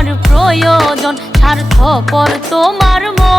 আমার প্রয়োজন স্বার্থপর তোমার মো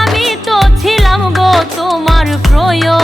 আমি তো ছিলাম গো তোমার প্রয়োজন।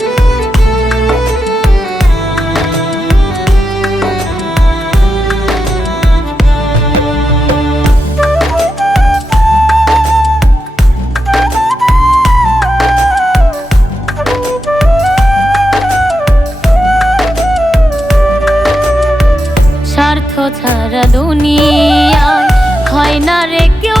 দুনিয়ায়। হয় না রে কেউ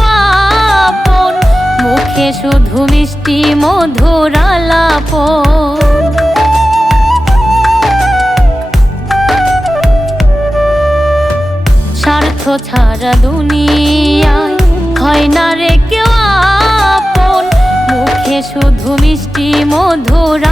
আপন, মুখে শুধু মিষ্টি মধুর স্বার্থ ছাড়া দুনিয়ায় হয় না রে কেউ আপন, মুখে শুধু মিষ্টি মধুর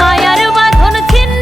মায়ার বাঁধন ছিন্ন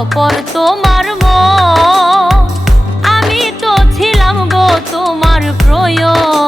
স্বার্থপর তোমার মন। আমি তো ছিলাম গো তোমার প্রয়োজন।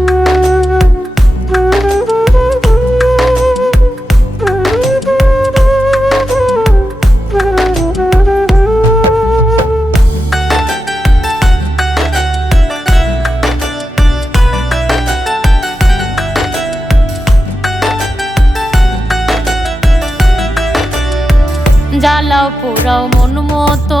জ্বালাও, পোড়াও মন মতো।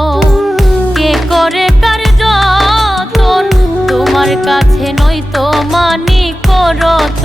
কে করে কার যতন? তোমার কাছে নই তো মানি করত।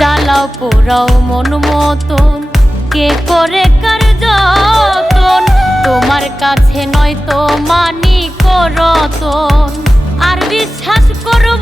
জ্বালাও, পোড়াও মন মতন কে করে কার যতন? তোমার কাছে নয় তো মানি করতন আর বিশ্বাস করব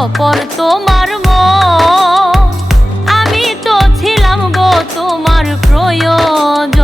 স্বার্থপর তোমার মন। আমি তো ছিলাম গো তোমার প্রয়োজন।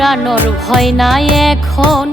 হারানোর ভয় নাই এখন,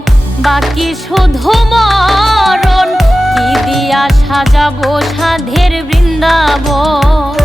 বাকি শুধু মরণ। কি দিয়া সাজাবো সাধের বৃন্দাবন?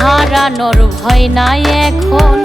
হারানোর ভয় নাই এখন,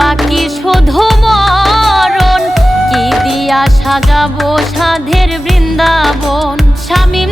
বাকি শুধু মরণ। কি দিয়া সাজাবো সাধের বৃন্দাবন? শামিম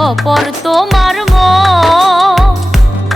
স্বার্থপর তোমার মন।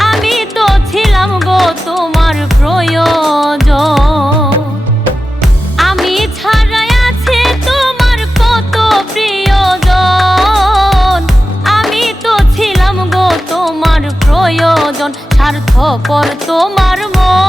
আমি তো ছিলাম গো তোমার প্রয়োজন। আমি ছাড়াই আছে তোমার কত প্রিয়জন। আমি তো ছিলাম গো তোমার প্রয়োজন। স্বার্থপর তোমার মন।